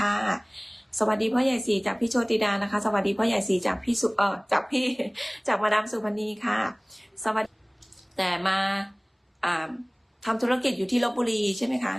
ค่ะ สวัสดีพ่อใหญ่สีจากพี่โชติดานะคะ สวัสดีพ่อใหญ่สีจากพี่สุเออจากพี่จากมาดามสุพนีค่ะ สวัสดีแต่มาอ่าทำธุรกิจอยู่ที่ลบบุรีใช่ไหมคะ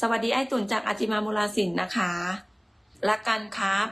สวัสดีไอ้ตุ่นจากอาจิมามูลาสินนะคะรักกันครับ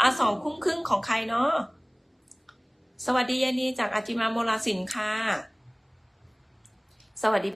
อะสองคุ้มครึ่งของใครเนาะสวัสดียานีจากอาจิมามูลาสินค่ะ สวัสดี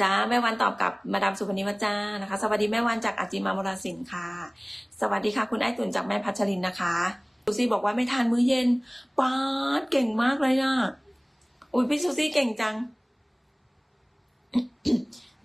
จ้าแม่วันตอบกับมาดามสุพนิวัจจ้านะคะ สวัสดีแม่วันจากอาจิมามูลาสินค่ะ สวัสดีค่ะคุณไอ้ตุ่นจากแม่พัชรินนะคะซูซี่บอกว่าไม่ทานมื้อเย็นป๊าดเก่งมากเลยอะอุ้ยพี่ซูซี่เก่งจัง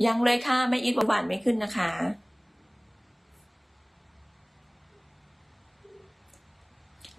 ยังเลยค่ะแม่อีทหวานไม่ขึ้นนะคะ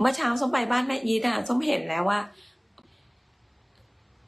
เมื่อเช้าส้มไปบ้านแม่อีทอะส้มเห็นแล้วว่า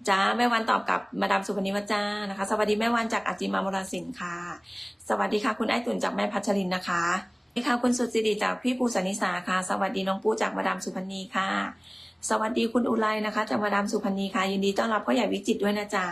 จ้าแม่วันตอบกับมาดามสุพนิวัจจ้านะคะ สวัสดีแม่วันจากอาจิมาโมราสินค่ะ สวัสดีค่ะคุณไอตุ่นจากแม่พัชรินนะคะสวัสดีค่ะคุณสุจิริจากพี่ปูสนิสาค่ะ สวัสดีน้องปูจากมาดามสุพนีค่ะ สวัสดีคุณอุไรนะคะจากมาดามสุพนีค่ะ ยินดีต้อนรับพ่อใหญ่วิจิตด้วยนะจ๊ะ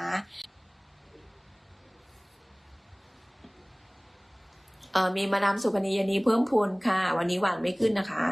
เอ่อมีมาดามสุพนียานีเพิ่มพูนค่ะ วันนี้หวานไม่ขึ้นนะคะ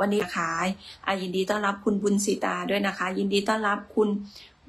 วันนี้นะคะอายินดีต้อนรับคุณบุญสีตาด้วยนะคะ ยินดีต้อนรับคุณ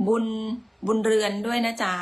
บุญบุญเรือนด้วยนะจ๊ะ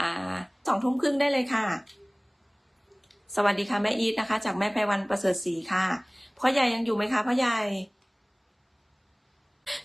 อ่าสองทุ่มครึ่งได้เลยค่ะ สวัสดีค่ะแม่อีทนะคะ จากแม่ไพวันประเสริฐศรีค่ะพ่อใหญ่ยังอยู่ไหมคะพ่อใหญ่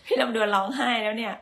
พี่ลำดวนร้องไห้แล้วเนี่ย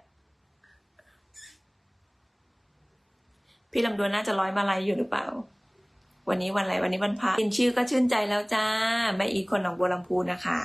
พี่ลำดวนน่าจะร้อยมาลัยอยู่หรือเปล่า วันนี้วันอะไรวันนี้วันพระเห็นชื่อก็ชื่นใจแล้วจ้าแม่อีทคนหนองบัวลำพูนะคะ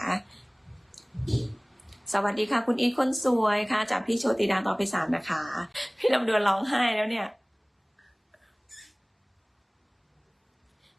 สวัสดีค่ะ คุณอีทคนสวยค่ะ จากพี่โชติดาต่อไปสามนะคะ พี่ลำดวนร้องไห้แล้วเนี่ย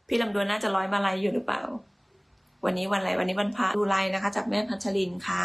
พี่ลำดวนน่าจะร้อยมาลัยอยู่หรือเปล่า วันนี้วันอะไรวันนี้วันพระดูไลนะคะ จากแม่พัชรินค่ะ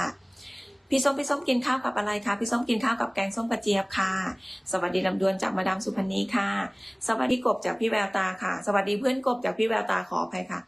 พี่ส้มพี่ส้มกินข้าวกับอะไรคะพี่ส้มกินข้าวกับแกงส้มกระเจี๊ยบค่ะ สวัสดีลำดวนจากมาดามสุพนีค่ะ สวัสดีกบจากพี่แววตาค่ะ สวัสดีเพื่อนกบจากพี่แววตาขออภัยค่ะ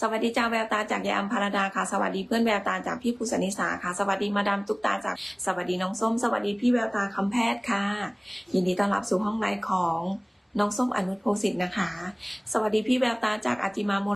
สวัสดีจ้าแววตาจากยายอัมพารดาค่ะ สวัสดีเพื่อนแววตาจากพี่ภูสนิสาค่ะ สวัสดีมาดามตุ๊กตาจาก สวัสดีน้องส้ม สวัสดีพี่แววตาคำแพทย์ค่ะ ยินดีต้อนรับสู่ห้องไลฟ์ของน้องส้มอนุชโพสิทธิ์นะคะ สวัสดีพี่แววตาจากอาจิมาโม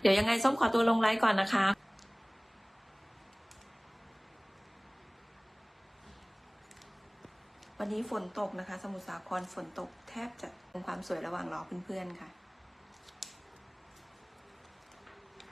เดี๋ยวยังไงส้มขอตัวลงไลฟ์ก่อนนะคะวันนี้ฝนตกนะคะ สมุทรสาครฝนตกแทบจะเป็นความสวยระหว่างรอเพื่อนๆค่ะ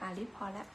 อาลิฟพอแล้ว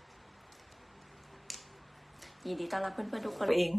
ยินดีต้อนรับเพื่อนๆทุกคนเอง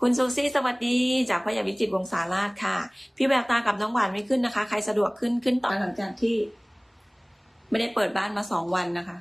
คุณซูซี่สวัสดี จากพยาวิจิตรวงศาลาชค่ะ พี่แววตากับน้องหวานไม่ขึ้นนะคะ ใครสะดวกขึ้นขึ้นต่อหลังจากที่ ไม่ได้เปิดบ้านมาสองวันนะคะ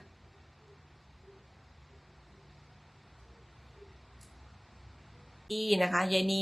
นี่นะคะยายนี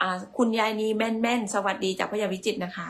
อ่าคุณยายนีแม่นแม่นสวัสดีจากพยาวิจิตนะคะ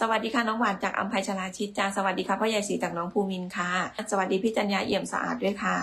สวัสดีค่ะน้องหวานจากอัมภัยชลาชิตจ้าสวัสดีค่ะพ่อใหญ่ศรีจากน้องภูมินค่ะ สวัสดีพี่จัญญาเอี่ยมสะอาดด้วยค่ะ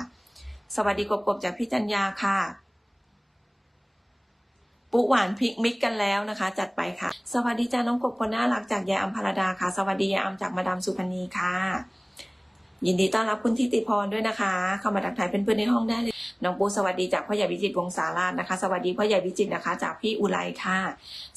สวัสดีกบกบจากพี่จัญญาค่ะปุหวานพริกมิกกันแล้วนะคะ จัดไปค่ะ สวัสดีจ้าน้องกบคนน่ารักจากยายอัมพารดาค่ะ สวัสดียายอัมจากมาดามสุพนีค่ะ ยินดีต้อนรับคุณทิติพรด้วยนะคะ เข้ามาทักทายเพื่อนๆในห้องได้เลยน้องปูสวัสดีจากพ่อใหญ่วิจิตวงศาลาชนะคะ สวัสดีพ่อใหญ่วิจิตนะคะ จากพี่อุไรค่ะ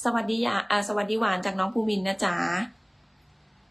สวัสดียาอ่าสวัสดีหวานจากน้องภูมินนะจ๊ะ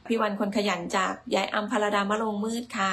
พี่วันคนขยันจากยายอัมพารดามะลงมืดค่ะ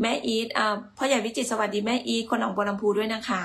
แม่อีทอ่าพ่อใหญ่วิจิตสวัสดีแม่อีทคนหนองบัวลำพูด้วยนะคะ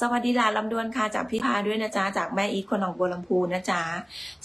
สวัสดีลาลำดวนค่ะจากพี่พาด้วยนะจ๊ะจากแม่อีทคนหนองบัวลำพูนะจ๊ะ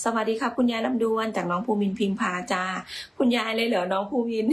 สวัสดีค่ะคุณยายลำดวนจากน้องภูมินพิมพาจ้าคุณยายเลยเหรอน้องภูมิน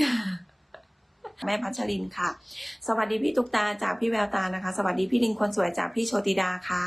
แม่พัชรินค่ะ สวัสดีพี่ตุ๊กตาจากพี่แววตานะคะ สวัสดีพี่ลิงคนสวยจากพี่โชติดาค่ะ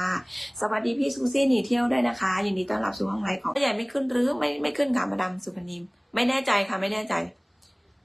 สวัสดีพี่ซูซี่หนีเที่ยวด้วยนะคะยินดีต้อนรับสู่ห้องไลฟ์ของใหญ่ไม่ขึ้นหรือไม่ไม่ขึ้นค่ะมาดามสุพนิมไม่แน่ใจค่ะไม่แน่ใจ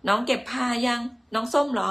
น้องเก็บผ้ายังน้องส้มเหรอ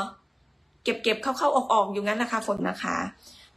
เก็บเก็บเข้าเข้าออกออกอยู่งั้นนะคะ ฝนนะคะ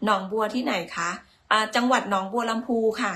หนองบัวที่ไหนคะอ่าจังหวัดหนองบัวลำพูค่ะ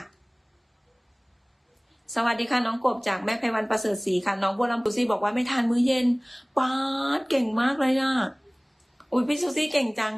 สวัสดีค่ะน้องกบจากแม่ไพวันประเสริฐศรีค่ะ น้องบัวลำพูซี่บอกว่าไม่ทานมื้อเย็นป๊าดเก่งมากเลยอะอุ้ยพี่ซูซี่เก่งจัง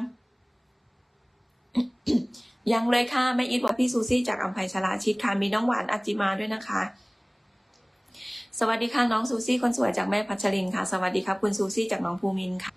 ยังเลยค่ะแม่อีทบอกพี่ซูซี่จากอัมภัยชลาชิตค่ะมีน้องหวานอจิมาด้วยนะคะ สวัสดีค่ะน้องซูซี่คนสวยจากแม่พัชรินค่ะ สวัสดีครับคุณซูซี่จากน้องภูมินค่ะ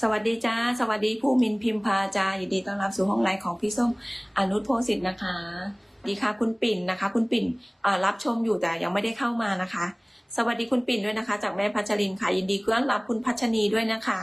สวัสดีจ้า สวัสดีผู้มินพิมพาจ้ายินดีต้อนรับสู่ห้องไลฟ์ของพี่ส้มอนุชโพสิทธิ์นะคะ ดีค่ะคุณปิ่นนะคะ คุณปิ่นรับชมอยู่แต่ยังไม่ได้เข้ามานะคะ สวัสดีคุณปิ่นด้วยนะคะ จากแม่พัชรินค่ะยินดีต้อนรับคุณพัชนีด้วยนะคะ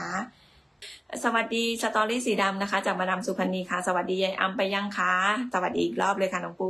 สวัสดีสตอรี่สีดำนะคะ จากมาดามสุพรรณีค่ะ สวัสดียายอัมไปยังคะสวัสดีอีกรอบเลยค่ะน้องปู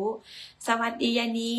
สวัสดียายนี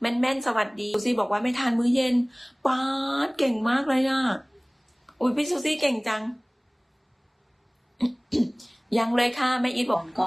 แม่นแม่นสวัสดีซูซี่บอกว่าไม่ทานมื้อเย็นป๊าดเก่งมากเลยอะอุ้ยพี่ซูซี่เก่งจัง ยังเลยค่ะแม่อีทบอกก็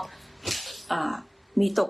มีตก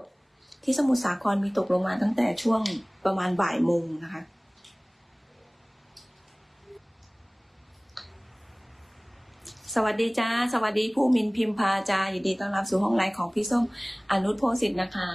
ที่สมุทรสาครมีตกลงมาตั้งแต่ช่วงประมาณบ่ายโมงนะคะ สวัสดีจ้า สวัสดีผู้มินพิมพาจ้ายินดีต้อนรับสู่ห้องไลฟ์ของพี่ส้มอนุชโพสิทธิ์นะคะ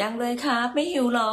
ยังเลยครับ ไม่หิวหรอ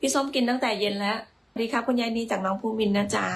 พี่ส้มกินตั้งแต่เย็นแล้วสวัสดีครับคุณยายนีจากน้องภูมินนะจ๊ะ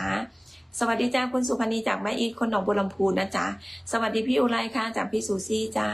สวัสดีจ้าคุณสุพนีจากแม่อีทคนหนองบัวลำพูนะจ๊ะสวัสดีพี่อุไรค่ะจากพี่ซูซี่จ้า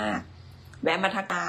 แวะมาทักทา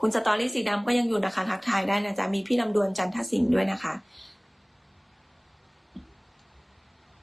คุณสตอรี่สีดำก็ยังอยู่นะคะ ทักทายได้นะจ๊ะมีพี่ลำดวนจันทสิงห์ด้วยนะคะ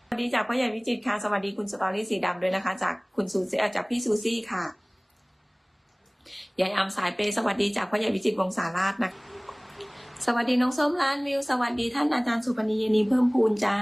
สวัสดีจากพ่อใหญ่วิจิตค่ะสวัสดีคุณสตอรี่สีดำด้วยนะคะ จากคุณซูซี่จากพี่ซูซี่ค่ะยายอามสายเปย์สวัสดีจากพ่อใหญ่วิจิตวงศาราชนะคะ สวัสดีน้องส้มล้านวิว สวัสดีท่านอาจารย์สุพนียนีเพิ่มพูนจ้า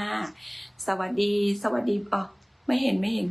สวัสดีสวัสดีอ๋อไม่เห็นไม่เห็น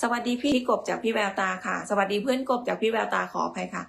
สวัสดีพี่กบจากพี่แววตาค่ะ สวัสดีเพื่อนกบจากพี่แววตาขออภัยค่ะ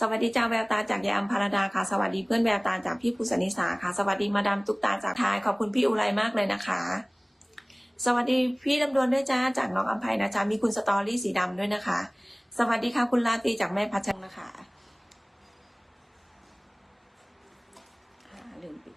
สวัสดีจ้าแววตาจากยายอัมพารดาค่ะ สวัสดีเพื่อนแววตาจากพี่ภูสนิสาค่ะ สวัสดีมาดามตุ๊กตาจากไทยขอบคุณพี่อุไรมากเลยนะคะ สวัสดีพี่ลำดวนด้วยจ้าจากน้องอัมภัยนะจ๊ะมีคุณสตอรี่สีดำด้วยนะคะ สวัสดีค่ะคุณลาตีจากแม่พัชรนะคะอ่าลืมปิด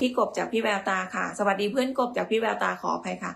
พี่กบจากพี่แววตาค่ะ สวัสดีเพื่อนกบจากพี่แววตาขออภัยค่ะ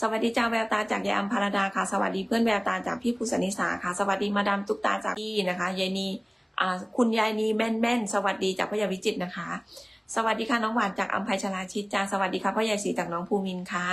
สวัสดีจ้าแววตาจากยายอัมพารดาค่ะ สวัสดีเพื่อนแววตาจากพี่ภูสนิสาค่ะ สวัสดีมาดามตุ๊กตาจากพี่นะคะยายนีอ่าคุณยายนีแม่นแม่นสวัสดีจากพ่อใหญ่วิจิตนะคะ สวัสดีค่ะน้องหวานจากอัมภัยชลาชิตจ้าสวัสดีค่ะพ่อใหญ่ศรีจากน้องภูมินค่ะ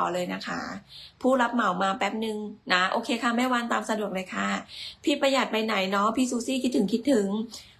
อเลยนะคะ ผู้รับเหมามาแป๊บหนึ่งนะโอเคค่ะแม่วานตามสะดวกเลยค่ะ พี่ประหยัดไปไหนเนาะพี่ซูซี่คิดถึงคิดถึง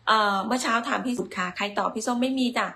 เอ่อเมื่อเช้าถามพี่สุดค่ะใครตอบพี่ส้มไม่มีจ้ะ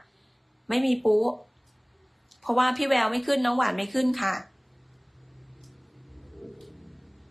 ไม่มีปุ๊เพราะว่าพี่แววไม่ขึ้นน้องหวานไม่ขึ้นค่ะ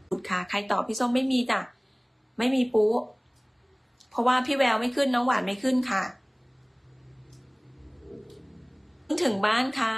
สุดค่ะใครตอบพี่ส้มไม่มีจ้ะไม่มีปุ๊เพราะว่าพี่แววไม่ขึ้นน้องหวานไม่ขึ้นค่ะเพิ่งถึงบ้านค่ะ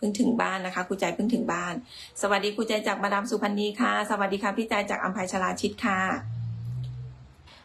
พิ่งถึงบ้านนะคะครูใจเพิ่งถึงบ้าน สวัสดีครูใจจากมาดามสุพรรณีค่ะ สวัสดีค่ะพี่ใจจากอัมภัยชลาชิตค่ะ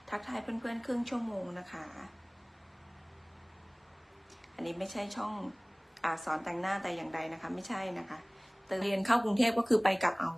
ทักทายเพื่อนๆครึ่งชั่วโมงนะคะ อันนี้ไม่ใช่ช่องอสอนแต่งหน้าแต่อย่างใดนะคะ ไม่ใช่นะคะแต่เรียนเข้ากรุงเทพก็คือไปกลับเอา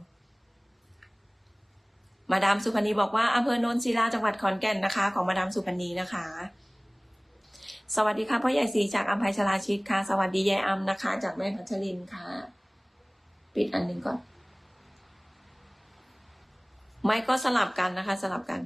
มาดามสุพรรณีบอกว่าอำเภอโนนศิลาจังหวัดขอนแก่นนะคะ ของมาดามสุพรรณีนะคะ สวัสดีค่ะพ่อใหญ่ศรีจากอัมภัยชลาชิตค่ะ สวัสดียายอัมนะคะ จากแม่พัชรินค่ะ ปิดอันหนึ่งก่อน ไม่ก็สลับกันนะคะ สลับกัน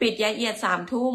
ปิดยายเอียดสามทุ่ม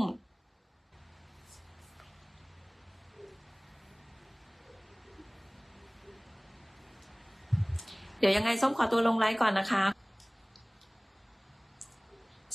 เดี๋ยวยังไงส้มขอตัวลงไลฟ์ก่อนนะคะ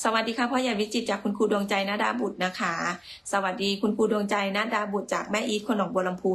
สวัสดีค่ะพ่อใหญ่วิจิตจากคุณครูดวงใจนาดาบุตรนะคะ สวัสดีคุณครูดวงใจนาดาบุตรจากแม่อีทคนหนองบัวลำพู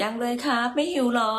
ยังเลยครับ ไม่หิวหรอ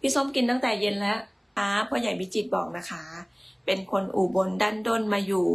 พี่ส้มกินตั้งแต่เย็นแล้วครับพ่อใหญ่วิจิตบอกนะคะ เป็นคนอุบลดันด้นมาอยู่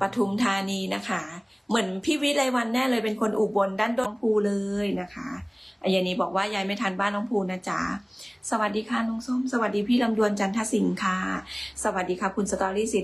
ปทุมธานีนะคะ เหมือนพี่วิไลวันแน่เลยเป็นคนอุบลด้านดงภูเลยนะคะอายานีบอกว่ายายไม่ทันบ้านน้องภูนะจ๊ะ สวัสดีค่ะน้องส้ม สวัสดีพี่ลำดวนจันทสิงค่ะ สวัสดีค่ะคุณสตอรี่สี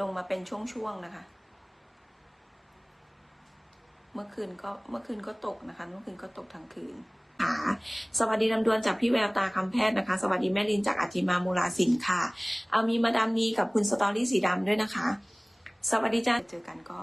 ลงมาเป็นช่วงๆนะคะ เมื่อคืนก็เมื่อคืนก็ตกนะคะ เมื่อคืนก็ตกทั้งคืน สวัสดีลำดวนจากพี่แววตาคำแพทย์นะคะ สวัสดีแม่ลินจากอธิมามูลาสินค่ะ เอามีมาดามนีกับคุณสตอรี่สีดำด้วยนะคะ สวัสดีจ้าเจอกันก็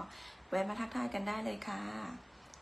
แวะมาทักทายกันได้เลยค่ะ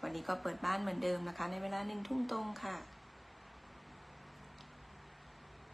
วันนี้ก็เปิดบ้านเหมือนเดิมนะคะ ในเวลาหนึ่งทุ่มตรงค่ะ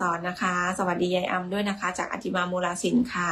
ต่อนะคะ สวัสดียายอัมด้วยนะคะ จากอจิมาโมลาสินค่ะ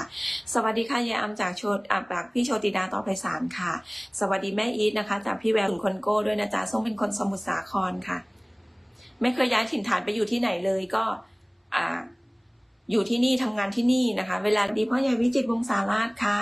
สวัสดีค่ะยายอัมจากโชดอะจากพี่โชติดาต่อไพศาลค่ะ สวัสดีแม่อีทนะคะ จากพี่แววคนโก้ด้วยนะจ๊ะส้มเป็นคนสมุทรสาครค่ะ ไม่เคยย้ายถิ่นฐานไปอยู่ที่ไหนเลยก็อ่าอยู่ที่นี่ทำงานที่นี่นะคะ เวลาดีพ่อใหญ่วิจิตวงสาราชค่ะ